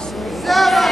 Zero!